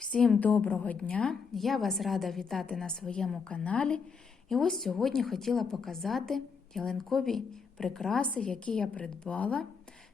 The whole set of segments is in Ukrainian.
Всім доброго дня! Я вас рада вітати на своєму каналі. І ось сьогодні хотіла показати ялинкові прикраси, які я придбала.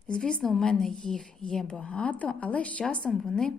Звісно, у мене їх є багато, але з часом вони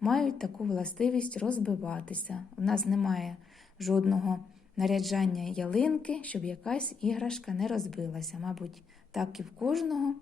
мають таку властивість розбиватися. У нас немає жодного наряджання ялинки, щоб якась іграшка не розбилася. Мабуть, так і в кожного.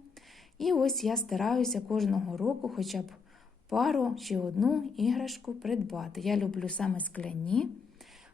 І ось я стараюся кожного року хоча б пару чи одну іграшку придбати. Я люблю саме скляні,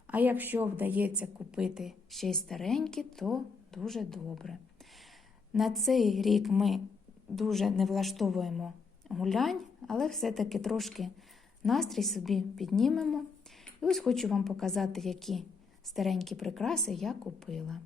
а якщо вдається купити ще й старенькі, то дуже добре. На цей рік ми дуже не влаштовуємо гулянь, але все-таки трошки настрій собі піднімемо. І ось хочу вам показати, які старенькі прикраси я купила.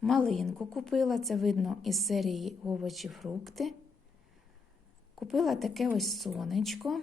Малинку купила, це видно із серії овочі, фрукти. Купила таке ось сонечко.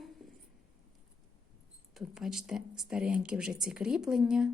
Тут, бачите, старенькі вже ці кріплення,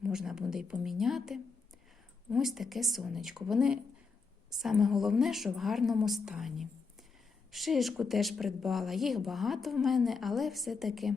можна буде й поміняти. Ось таке сонечко. Вони саме головне, що в гарному стані. Шишку теж придбала, їх багато в мене, але все-таки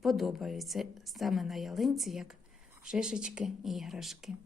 подобаються саме на ялинці, як шишечки іграшки.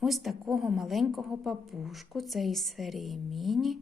Ось такого маленького папушку, це із серії Міні.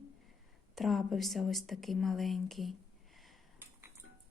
Трапився ось такий маленький.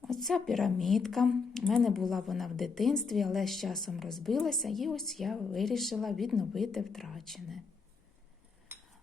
Оця пірамідка. У мене була вона в дитинстві, але з часом розбилася, і ось я вирішила відновити втрачене.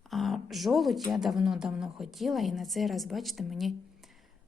А жолудь я давно-давно хотіла, і на цей раз, бачите, мені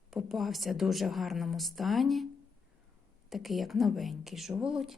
попався в дуже гарному стані, такий як новенький жолудь.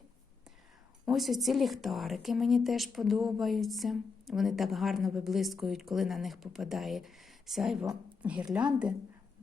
Ось оці ліхтарики мені теж подобаються. Вони так гарно виблискують, коли на них попадає сяйво гірлянди.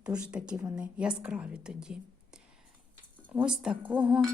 Дуже такі вони яскраві тоді. Ось такого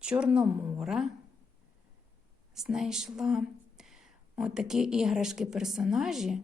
Чорномора знайшла. От такі іграшки-персонажі,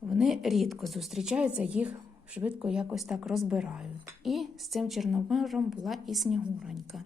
вони рідко зустрічаються, їх швидко якось так розбирають. І з цим Чорномором була і Снігуронька.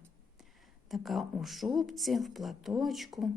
Така у шубці, в платочку,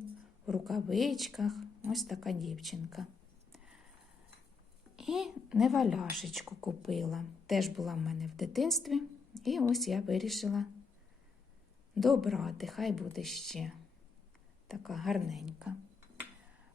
в рукавичках. Ось така дівчинка. І неваляшечку купила. Теж була в мене в дитинстві. І ось я вирішила добрати, хай буде ще така гарненька.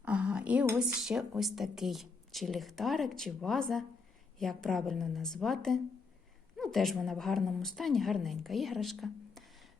Ага, і ось ще ось такий чи ліхтарик, чи ваза, як правильно назвати. Ну, теж вона в гарному стані, гарненька іграшка.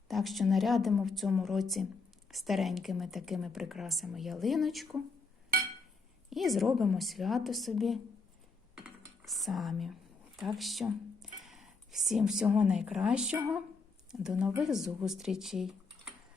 Так що нарядимо в цьому році старенькими такими прикрасами ялиночку і зробимо свято собі самі. Так що всім всього найкращого. До нових зустрічей.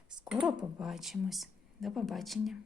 Скоро побачимось. До побачення.